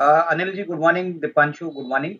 Anil ji good morning Deepanshu good morning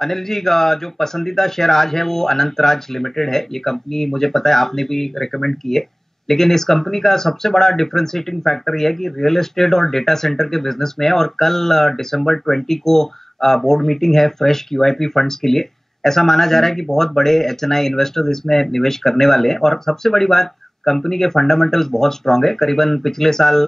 Anil ji का जो पसंदीदा शेयर आज है, वो अनंतराज लिमिटेड है। ये कंपनी मुझे पता है, आपने भी रिकमेंड की है। लेकिन इस कंपनी का सबसे बड़ा डिफ्रेंशिएटिंग फैक्टर ये है कि रियल एस्टेट और डेटा सेंटर के बिज़नेस में है और कल दिसंबर 20 को बोर्ड मीटिंग है फ्रेश क्यूआईपी फंड्स के लिए। ऐसा माना जा रहा है कि बहुत बड़े एच एन आई इन्वेस्टर्स इसमें निवेश करने वाले हैं और सबसे बड़ी बात कंपनी के फंडामेंटल्स बहुत स्ट्रांग है। करीबन पिछले साल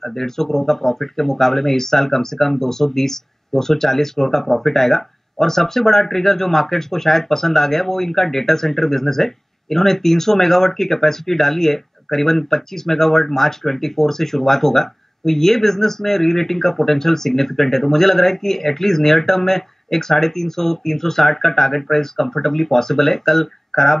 डेढ़ सौ करोड़ का प्रॉफिट के मुकाबले में इस साल कम से कम 220 240 करोड़ का प्रॉफिट आएगा। और सबसे बड़ा ट्रिगर जो मार्केट्स को शायद पसंद आ गया वो इनका डेटा सेंटर बिज़नेस है। इन्होंने 300 मेगावाट की कैपेसिटी डाली है, करीबन 25 मेगावाट मार्च 24 से शुरुआत होगा। तो ये बिज़नेस में री रेटिंग का पोटेंशियल सिग्निफिकेंट है। तो मुझे लग रहा है कि एटलीस्ट नियर टर्म में एक साढ़े तीन सौ तीन सौ साठ का टारगेट प्राइस कंफर्टेबली पॉसिबल है। कल खराब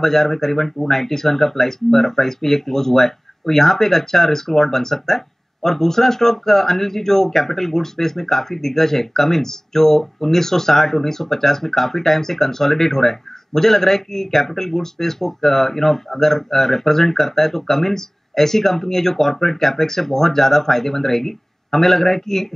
बाज़ार में करीबन टू नाइनटी सेवन का प्राइस प्राइस पे ये क्लोज हुआ है। तो यहाँ पे एक अच्छा रिस्क रिवॉर्ड बन सकता है। और दूसरा स्टॉक अनिल जी जो कैपिटल गुड स्पेस में काफ़ी दिग्गज है कमिंस जो 1960 1950 में काफ़ी टाइम से कंसोलिडेट हो रहा है। मुझे लग रहा है कि कैपिटल गुड स्पेस को यू नो अगर रिप्रेजेंट करता है तो कमिंस ऐसी कंपनी है जो कॉर्पोरेट कैपेक्स से बहुत ज़्यादा फ़ायदेमंद रहेगी। हमें लग रहा है कि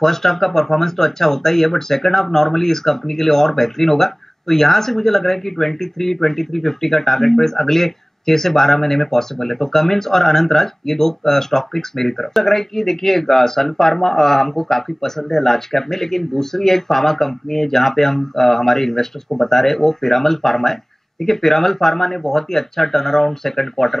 फ़र्स्ट हाफ़ का परफॉर्मेंस तो अच्छा होता ही है बट सेकंड हाफ़ नॉर्मली इस कंपनी के लिए और बेहतरीन होगा। तो यहाँ से मुझे लग रहा है कि 23 2350 का टारगेट प्राइस अगले छह से बारह महीने में पॉसिबल है। तो कमिंस और अनंतराज ये दो स्टॉक पिक्स मेरी तरफ़ लग रहा है कि देखिए सन फार्मा हमको काफ़ी पसंद है लार्ज कैप में, लेकिन दूसरी एक फार्मा कंपनी है जहाँ पे हम हमारे इन्वेस्टर्स को बता रहे हैं, वो पिरामल फार्मा है। देखिए पिरामल फार्मा ने बहुत ही अच्छा टर्न अराउंड सेकंड क्वार्टर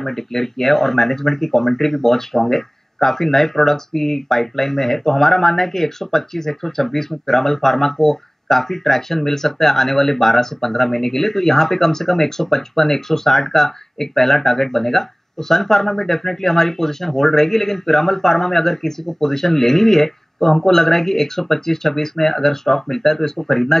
में डिक्लेयर किया है और मैनेजमेंट की कमेंट्री भी बहुत स्ट्रांग है। काफ़ी नए प्रोडक्ट्स भी पाइपलाइन में है। तो हमारा मानना है कि 125 126 में पिरामल फार्मा को काफ़ी ट्रैक्शन मिल सकता है आने वाले 12 से 15 महीने के लिए। तो यहाँ पे कम से कम 155 160 का एक पहला टारगेट बनेगा। तो सन फार्मा में डेफिनेटली हमारी पोजीशन होल्ड रहेगी लेकिन पिरामल फार्मा में अगर किसी को पोजीशन लेनी भी है तो हमको लग रहा है कि 125 26 में अगर स्टॉक मिलता है तो इसको खरीदना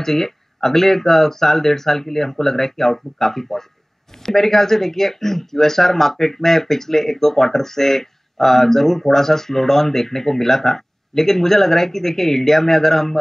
चाहिए। अगले साल डेढ़ साल के लिए हमको लग रहा है कि आउटलुक काफ़ी पॉजिटिव मेरे ख्याल से देखिए क्यूएसआर मार्केट में पिछले एक दो क्वार्टर से ज़रूर थोड़ा सा स्लो डाउन देखने को मिला था। लेकिन मुझे लग रहा है कि देखिए इंडिया में अगर हम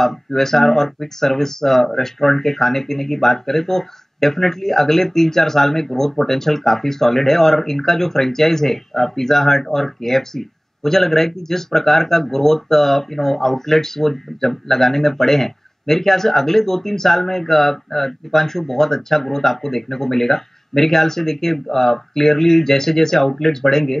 यूएसआर और क्विक सर्विस रेस्टोरेंट के खाने पीने की बात करें तो डेफिनेटली अगले तीन चार साल में ग्रोथ पोटेंशियल काफ़ी सॉलिड है और इनका जो फ्रेंचाइज है पिज्जा हट और के मुझे लग रहा है कि जिस प्रकार का ग्रोथ यू नो आउटलेट्स वो जब लगाने में पड़े हैं मेरे ख्याल से अगले दो तीन साल में दीपांशु बहुत अच्छा ग्रोथ आपको देखने को मिलेगा। मेरे ख्याल से देखिए क्लियरली जैसे जैसे आउटलेट्स बढ़ेंगे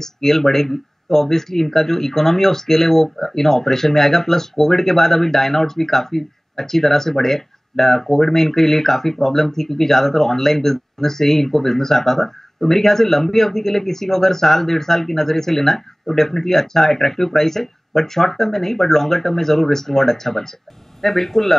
स्केल बढ़ेगी तो ऑब्वियसली इनका जो इकोनॉमी ऑफ़ स्केल है वो यू नो ऑपरेशन में आएगा। प्लस कोविड के बाद अभी डायनाउट्स भी काफ़ी अच्छी तरह से बढ़े कोविड में इनके लिए काफ़ी प्रॉब्लम थी क्योंकि ज़्यादातर ऑनलाइन बिज़नेस से ही इनको बिज़नेस आता था। तो मेरे ख्याल से लंबी अवधि के लिए किसी को अगर साल, डेढ़ साल की नजरे से लेना है तो डेफिनेटली अच्छा अट्रैक्टिव प्राइस है। बट शॉर्ट टर्म में नहीं बट लॉन्गर टर्म में ज़रूर रिस्क रिवॉर्ड अच्छा बन सकता है। मैं बिल्कुल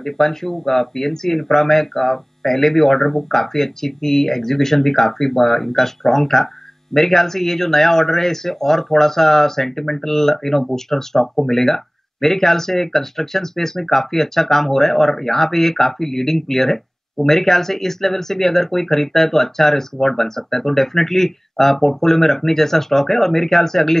दीपांशु पीएनसी इंफ्रा में पहले भी ऑर्डर बुक काफ़ी अच्छी थी एग्जीक्यूशन भी काफ़ी इनका स्ट्रॉन्ग था। मेरे ख्याल से ये जो नया ऑर्डर है, इससे और थोड़ा सा sentimental you know booster stock को मिलेगा। मेरे ख्याल से कंस्ट्रक्शन स्पेस में काफ़ी अच्छा काम हो रहा है और यहाँ पे ये काफ़ी लीडिंग प्लेयर है। तो मेरे ख्याल से इस लेवल से भी अगर कोई खरीदता है तो अच्छा रिस्क वॉर्ड बन सकता है। तो डेफिनेटली पोर्टफोलियो में रखने जैसा स्टॉक है और मेरे ख्याल से अगले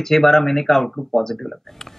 छह बारह महीने का आउटलुक पॉजिटिव लगता है।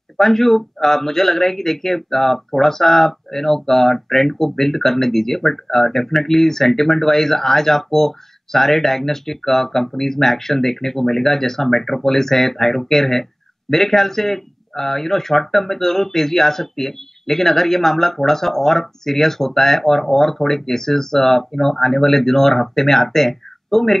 पंजू मुझे लग रहा है कि देखिए थोड़ा सा यू नो ट्रेंड को बिल्ड करने दीजिए बट डेफिनेटली सेंटिमेंट वाइज आज आपको सारे डायग्नोस्टिक कंपनीज़ में एक्शन देखने को मिलेगा जैसा मेट्रोपोलिस है थायरोकेयर है। मेरे ख्याल से यू नो शॉर्ट टर्म में तो ज़रूर तेज़ी आ सकती है लेकिन अगर ये मामला थोड़ा सा और सीरियस होता है और और थोड़े केसेस यू नो आने वाले दिनों और हफ़्ते में आते हैं तो मेरे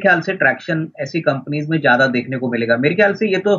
ख्याल से ट्रैक्शन ऐसी कंपनीज़ में ज़्यादा देखने को मिलेगा। मेरे ख्याल से ये तो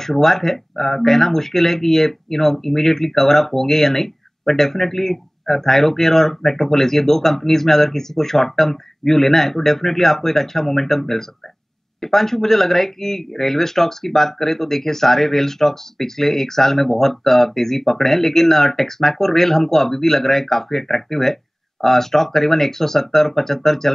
शुरुआत है। कहना हम्म। मुश्किल है कि ये you know immediately cover up होंगे या नहीं बट डेफिनेटली थायरोकेयर और मेट्रोपोलिस ये दो कंपनीज़ में अगर किसी को शॉर्ट टर्म व्यू लेना है तो डेफिनेटली आपको एक अच्छा मोमेंटम मिल सकता है। दीपांशु, मुझे लग रहा है कि रेलवे स्टॉक्स की बात करें तो देखिए, सारे रेल स्टॉक्स पिछले एक साल में बहुत तेज़ी पकड़े हैं, लेकिन टेक्समैको रेल हमको अभी भी लग रहा है काफ़ी अट्रैक्टिव है। स्टॉक करीबन 170 75 चल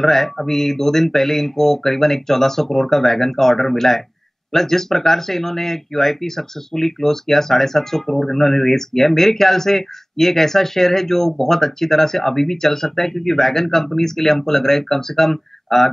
रहा है। अभी दो दिन पहले इनको करीबन एक 1400 करोड़ का वैगन का ऑर्डर मिला है। प्लस जिस प्रकार से इन्होंने QIP सक्सेसफुली क्लोज किया साढ़े सात सौ करोड़ इन्होंने रेज किया है। मेरे ख्याल से ये एक ऐसा शेयर है जो बहुत अच्छी तरह से अभी भी चल सकता है क्योंकि वैगन कंपनीज़ के लिए हमको लग रहा है कम से कम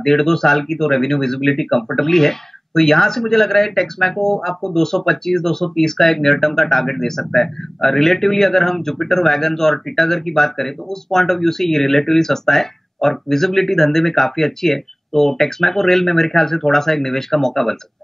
डेढ़ दो साल की तो रेवेन्यू विजिबिलिटी कंफर्टेबली है। तो यहाँ से मुझे लग रहा है टेक्समैको आपको 225 230 का एक नियर टर्म का टारगेट दे सकता है। रिलेटिवली uh, अगर हम जुपिटर वैगन और टिटागर की बात करें तो उस पॉइंट ऑफ़ व्यू से ये रिलेटिवली सस्ता है और विजिबिलिटी धंधे में काफ़ी अच्छी है। तो टेक्समैको रेल में मेरे ख्याल से थोड़ा सा एक निवेश का मौका बन सकता है।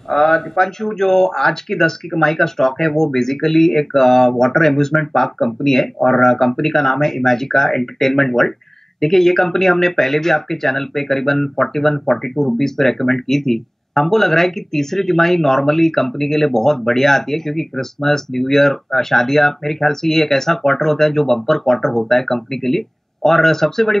दीपांशु, जो आज की दस की कमाई का स्टॉक है, वो बेसिकली एक वाटर एम्यूजमेंट पार्क कंपनी है और कंपनी का नाम है इमेजिका एंटरटेनमेंट वर्ल्ड देखिए, ये कंपनी हमने पहले भी आपके चैनल पे करीबन 41 42 रुपीस पे रेकमेंड की थी। हमको लग रहा है कि तीसरी तिमाही नॉर्मली कंपनी के लिए बहुत बढ़िया आती है, क्योंकि क्रिसमस न्यू ईयर शादियाँ, मेरे ख्याल से ये एक ऐसा क्वार्टर होता है जो बम्पर क्वार्टर होता है कंपनी के लिए। और सबसे बड़ी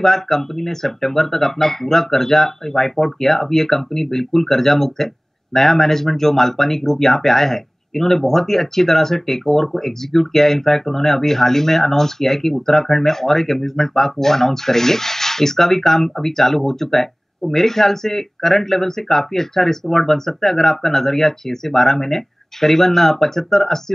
बात कंपनी ने सितंबर तक अपना पूरा कर्जा वाइप आउट किया। अब ये कंपनी बिल्कुल कर्जा मुक्त है। नया मैनेजमेंट जो मालपानी ग्रुप यहाँ पे आया है, इन्होंने बहुत ही अच्छी तरह से टेक ओवर को एग्जीक्यूट किया है। इनफैक्ट उन्होंने अभी हाल ही में अनाउंस किया है कि उत्तराखंड में और एक अम्यूजमेंट पार्क वो अनाउंस करेंगे। इसका भी काम अभी चालू हो चुका है। तो मेरे ख्याल से करंट लेवल से काफ़ी अच्छा रिस्क रिवॉर्ड बन सकता है अगर आपका नज़रिया छह से बारह महीने, करीबन पचहत्तर, अस्सी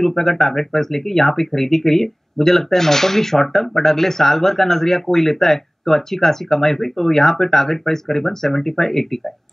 रुपए का टारगेट प्राइस लेके यहाँ पे खरीदी करिए। मुझे लगता है not only short term but अगले साल भर का नज़रिया कोई लेता है तो अच्छी खासी कमाई हुई। तो यहाँ पे टारगेट प्राइस करीबन सेवेंटी फाइव एट्टी का है।